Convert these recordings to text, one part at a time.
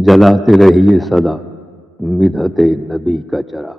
جلاتے رہیے صدا، مدحت نبی کا چرا۔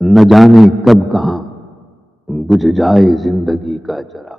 نہ جانے کب کہاں بجھ جائے زندگی کا چرا۔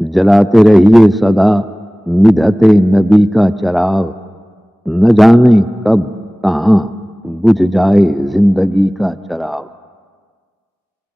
جلاتے رہیے صدا، مدحت نبی کا چراغ نہ جانے کب کہاں بجھ جائے زندگی کا چراغ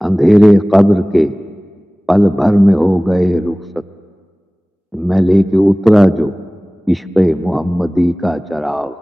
اندھیرے قبر کے پل بھر میں ہو گئے رخصت۔ میں لے کے اترا جو عشق محمدی کا چراغ۔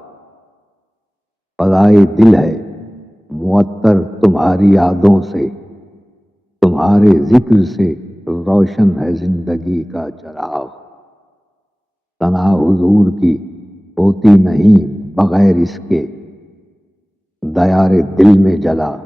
فضائے دل ہے معطر تمہاری یادوں سے، تمہارے ذکر سے روشن ہے زندگی کا چراغ۔ تنا حضور کی ہوتی نہیں بغیر اس کے۔ دیار دل میں جلا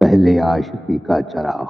پہلے عاشقی کا چراغ۔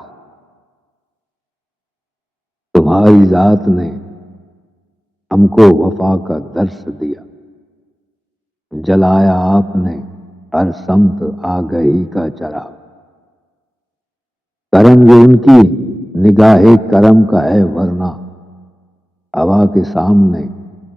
تمہاری ذات نے ہم کو وفا کا درس دیا۔ جلایا آپ نے ہر سمت آگہی کا چراغ۔ کرم یہ ان کی نگاہ کرم کا ہے ورنہ۔ ہوا کے سامنے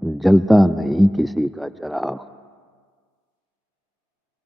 جلتا نہیں کسی کا چراغ۔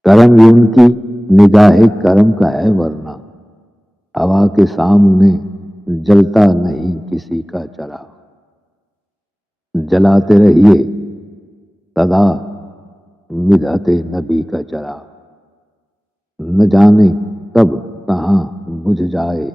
کرم یہ ان کی نگاہ کرم کا ہے ورنہ۔ ہوا کے سامنے جلتا نہیں کسی کا چراغ۔ جلاتے رہیے سدا مدحت نبی کا چرا نہ جانے کب کہاں بجھ جائے،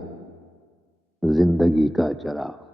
زندگی کا چراغ